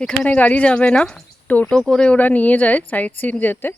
এখানে গাড়ি যাবে না। টোটো করে ওরা নিয়ে যায় সাইট সিন যেতে।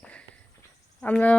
আমরা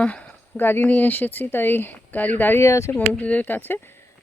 গাড়ি নিয়ে এসেছি, তাই গাড়ি দাঁড়িয়ে আছে মন্দিরের কাছে।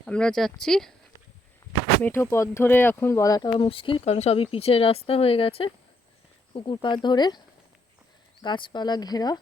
আমরা যাচ্ছি। মেঠো পথ ধরে এখন বলাটা মুশকিল, কারণ সবই পিচের রাস্তা হয়ে গেছে। পুকুর পাড় ধরে গাছপালা ঘেরা।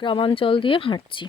গ্রামাঞ্চল দিয়ে হাঁটছি।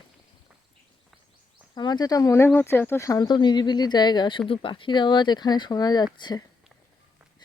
আমার যেটা মনে হচ্ছে, এত শান্ত নিরিবিলি জায়গা, শুধু পাখির আওয়াজ এখানে শোনা যাচ্ছে।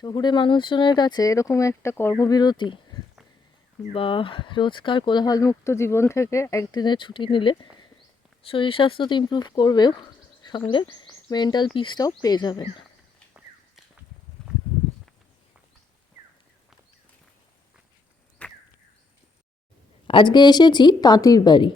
শহুরে মানুষজনের কাছে এরকম একটা কর্মবিরতি বা রোজকার কোলাহলমুক্ত জীবন থেকে একদিনের ছুটি নিলে শরীর স্বাস্থ্য তো ইমপ্রুভ করবেও, সঙ্গে মেন্টাল পিসটাও পেয়ে যাবেন। আজকে এসেছি তাঁতির বাড়ি।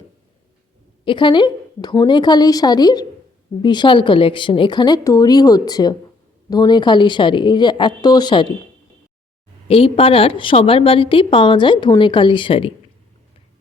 এখানে ধনেখালি শাড়ির বিশাল কালেকশন এখানে তৈরি হচ্ছে। ধনেখালি শাড়ি, এই যে এত শাড়ি। এই পাড়ার সবার বাড়িতেই পাওয়া যায় ধনেখালি শাড়ি।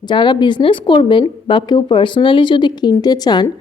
যারা বিজনেস করবেন বা কেউ পার্সোনালি যদি কিনতে চান,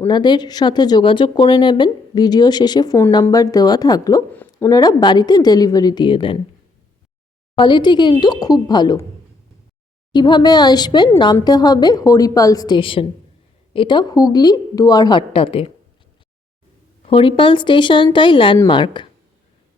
ওনাদের সাথে যোগাযোগ করে নেবেন। ভিডিও শেষে ফোন নাম্বার দেওয়া থাকল, ওনারা বাড়িতে ডেলিভারি দিয়ে দেন। কোয়ালিটি কিন্তু খুব ভালো। কীভাবে আসবেন নামতে হবে হরিপাল স্টেশন এটা হুগলি দুয়ারহাট্টাতে। হরিপাল স্টেশনটাই ল্যান্ডমার্ক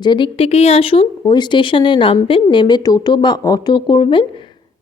যেদিক থেকেই আসুন ওই স্টেশনে নামবেন নেমে টোটো বা অটো করবেন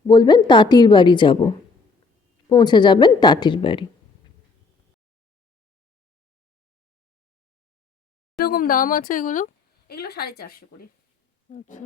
বলবেন তাঁতির বাড়ি যাব। পৌঁছে যাবেন তাঁতির বাড়ি। কীরকম দাম আছে এগুলো? এগুলো সাড়ে চারশো করে। আচ্ছা।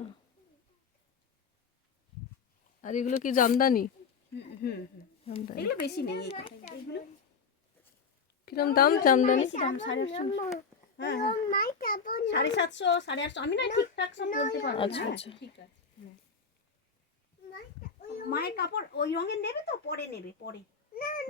আর এগুলো কি জামদানি? হুম হুম হুম। এগুলো বেশি নেই। এগুলো কীরকম দাম জামদানি দাম? সাড়ে আটশো হ্যাঁ হ্যাঁ। সাড়ে সাতশো সাড়ে আটশো আমি না ঠিকঠাক সব বলতে পারব আচ্ছা, হ্যাঁ, আচ্ছা। ঠিক আছে মায়ের কাপড় ওই রঙের নেবে তো? পরে নেবে পরে।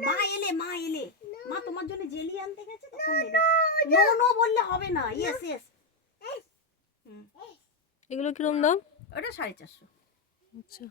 মা এলে মা এলে। মা তোমার জন্য জেলি আনতে গেছে তখন নেবে। নো নো বললে হবে না। ইয়েস ইয়েস এগুলো কীরকম দাম? ওটা সাড়ে চারশো। আচ্ছা।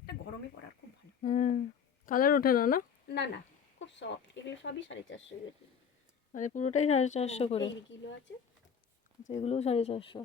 এটা গরমে পরার খুব ভালো। হ্যাঁ কালার ওঠে না না? না না খুব সফট এগুলো সবই সাড়ে চারশো মানে পুরোটাই সাড়ে চারশো করে। কিলো আছে। আচ্ছা এগুলোও সাড়ে চারশো।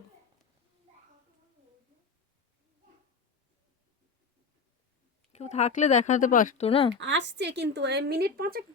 কেউ থাকলে দেখাতে পারতো না? আসছে কিন্তু মিনিট পাঁচেক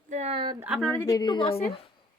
আপনারা যদি একটু বসেন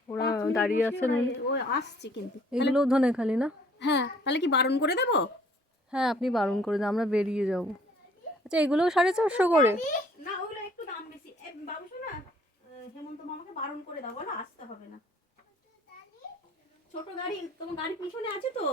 ওরা দাঁড়িয়ে বসে আছে না? ও আসছে কিন্তু। এগুলো ধনে খালি না? হ্যাঁ তাহলে কি বারণ করে দেবো? হ্যাঁ আপনি বারণ করে দিন আমরা বেরিয়ে যাব। আচ্ছা এগুলোও সাড়ে চারশো করে না ওগুলো একটু দাম বেশি এ, বাবু শোনা আহ, হেমন্ত মামাকে বারণ করে দাও বলো আসতে হবে না। ছোট গাড়ি তোমার গাড়ি পিছনে আছে তো?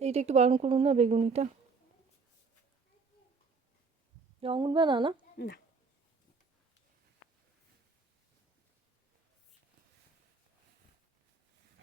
এইটা একটু বারণ করুন না বেগুনিটা। রং উঠবে না না?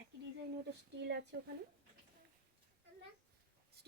একই ডিজাইন ওটা স্টিল আছে ওখানে?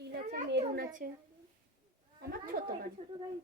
স্টিল আছে মেরুন আছে। আমার ছোট গাড়ি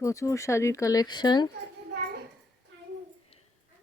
প্রচুর শাড়ির কালেকশন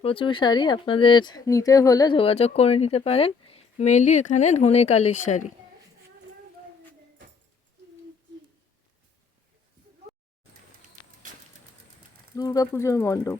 প্রচুর শাড়ি আপনাদের নিতে হলে যোগাযোগ করে নিতে পারেন। মেনলি এখানে ধনে কালের শাড়ি। পুজোর মণ্ডপ।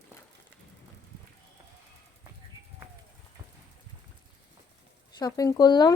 শপিং করলাম,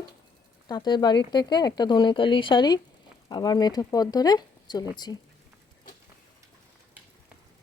তাঁতের বাড়ির থেকে একটা ধনেকালি শাড়ি আবার মেঠো পথ ধরে চলেছি।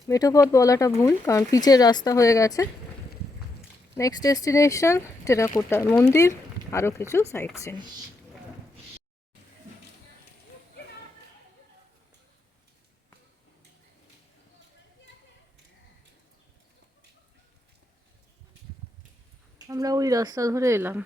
মেঠো পথ বলাটা ভুল, কারণ পিচের রাস্তা হয়ে গেছে। নেক্সট ডেস্টিনেশন টেরাকোটার মন্দির আরও কিছু সাইট সিন আমরা ওই রাস্তা ধরে এলাম।